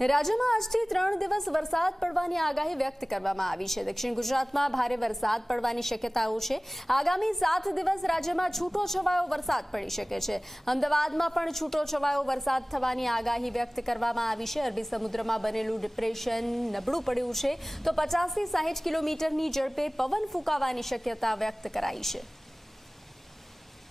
રાજ્યમાં આજથી ત્રણ દિવસ વરસાદ પડવાની આગાહી વ્યક્ત કરવામાં આવી છે. દક્ષિણ ગુજરાતમાં ભારે વરસાદ પડવાની શક્યતાઓ છે. આગામી સાત દિવસ રાજ્યમાં છૂટો છવાયો વરસાદ પડી શકે છે. અમદાવાદમાં પણ છૂટો છવાયો વરસાદ થવાની આગાહી વ્યક્ત કરવામાં આવી છે. અરબી સમુદ્રમાં બનેલું ડિપ્રેશન નબળું પડ્યું છે. તો પચાસથી સાહીઠ કિલોમીટરની ઝડપે પવન ફૂંકાવાની શક્યતા વ્યક્ત કરાઈ છે.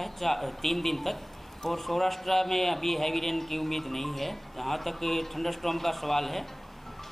है, चा- तीन दिन तक। और सौराष्ट्र में अभी हैवी रेन की उम्मीद नहीं है। जहाँ तक ठंडर स्टॉर्म का सवाल है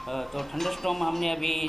तो ठंडर स्टॉर्म हमने अभी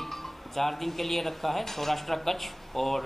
चार दिन के लिए रखा है, सौराष्ट्र कच्छ और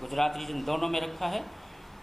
गुजरात रीजन दोनों में रखा है।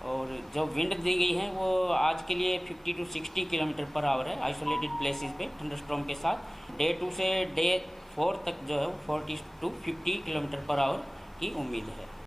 और जो विंड दी गई है, वो आज के लिए 50 टू 60 किलोमीटर पर आवर है आइसोलेटेड प्लेसेस पे स्टॉर्म के साथ। डे टू से डे फोर तक जो है वो 40 टू 50 किलोमीटर पर आवर की उम्मीद है।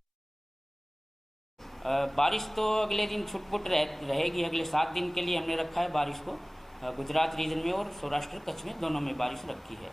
बारिश तो अगले दिन छुटपुट रह, रहेगी अगले सात दिन के लिए हमने रखा है बारिश को। गुजरात रीजन में और सौराष्ट्र कच्छ में दोनों में बारिश रखी है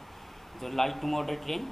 जो लाइट टू मॉडरेट ट्रेन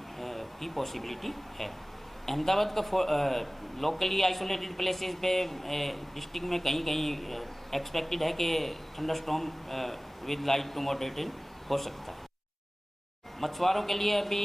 की पॉसिबिलिटी है। अहमदाबाद का लोकली आइसोलेटेड प्लेसेस पे डिस्ट्रिक्ट में कहीं कहीं एक्सपेक्टेड है कि thunderstorm with light to moderate rain हो सकता है। मछुआरों के लिए अभी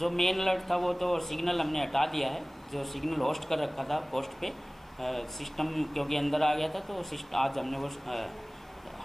जो मेन अलर्ट था वो तो सिग्नल हमने हटा दिया है जो सिग्नल होस्ट कर रखा था पोस्ट पे। सिस्टम क्योंकि अंदर आ गया था तो सिस्ट आज हमने वो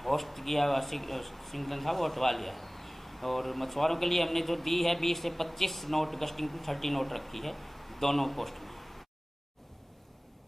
होस्ट किया हुआ सिग- अ, सिग्नल था वो हटवा लिया है और मछुआरों के लिए हमने जो दी है बीस से पच्चीस knot gusting to thirty knot रखी है दोनों पोस्ट में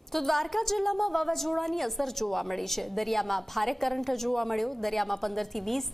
તો દ્વારકા જિલ્લામાં વાવાઝોડાની અસર જોવા મળી છે દરિયામાં ભારે કરંટ જોવા મળ્યો દરિયામાં પંદરથી વીસ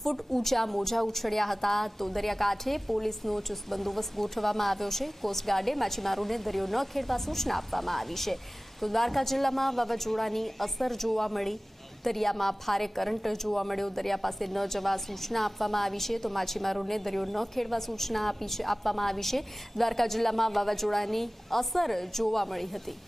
ફૂટ ઊંચા મોજા ઉછળ્યા હતા તો દરિયાકાંઠે પોલીસનો ચુસ્ત બંદોબસ્ત ગોઠવવામાં આવ્યો છે કોસ્ટગાર્ડે માછીમારોને દરિયો ન ખેડવા સૂચના આપવામાં આવી છે તો દ્વારકા જિલ્લામાં વાવાઝોડાની અસર જોવા મળી. દરિયામાં ભારે કરંટ જોવા મળ્યો. દરિયા પાસે ન જવા સૂચના આપવામાં આવી છે. તો માછીમારોને દરિયો ન ખેડવા સૂચના આપી છે આપવામાં આવી છે. દ્વારકા જિલ્લામાં વાવાઝોડાની અસર જોવા મળી હતી.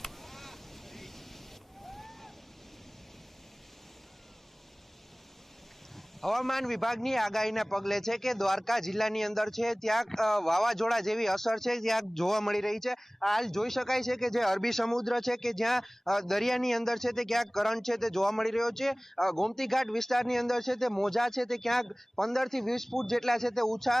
હવામાન વિભાગની આગાહીના પગલે છે કે દ્વારકા જિલ્લાની અંદર છે, ત્યાં વાવાઝોડા જેવી અસર છે, ત્યાં જોવા મળી રહી છે. હાલ જોઈ શકાય છે કે જે અરબી સમુદ્ર છે કે જ્યાં દરિયાની અંદર છે તે ક્યાંક કરંટ છે તે જોવા મળી રહ્યો છે. ગોમતીઘાટ ગોમતી ઘાટ વિસ્તારની અંદર છે તે મોજા છે તે ક્યાંક પંદરથી વીસ ફૂટ જેટલા છે તે ઊંચા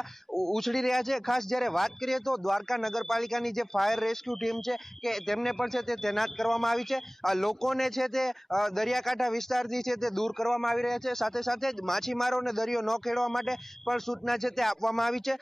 ઉછળી રહ્યા છે. ખાસ જ્યારે વાત કરીએ તો દ્વારકા નગરપાલિકાની જે ફાયર રેસ્ક્યુ ટીમ છે કે તેમને પણ છે તે તૈનાત કરવામાં આવી છે. લોકોને છે તે દરિયાકાંઠા વિસ્તારથી છે તે દૂર કરવામાં આવી રહ્યા છે. સાથે સાથે જ માછીમારોને દરિયો ન ખેડવા માટે પણ સૂચના છે તે આપવામાં આવી છે.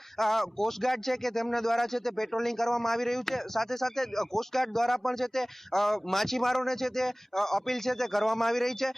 કોસ્ટગાર્ડ છે કે તેમના દ્વારા છે તે પેટ્રોલિંગ કરવામાં આવી રહ્યું છે. સાથે સાથે કોસ્ટગાર્ડ દ્વારા પણ છે તે માછીમારોને છે તે અપીલ છે તે કરવામાં આવી રહી છે.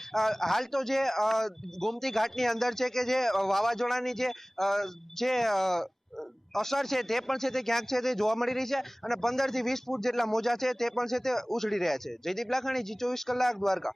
હાલ તો જે ગોમતી ઘાટની અંદર છે કે જે વાવાઝોડાની જે જે અસર છે તે પણ છે તે ક્યાંક છે તે જોવા મળી રહી છે અને પંદરથી વીસ ફૂટ જેટલા મોજા છે તે પણ છે તે ઉછળી રહ્યા છે. જયદીપ લાખાણી, જી ચોવીસ કલાક, દ્વારકા.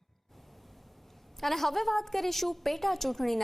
અને હવે વાત કરીશું પેટા ચૂંટણીના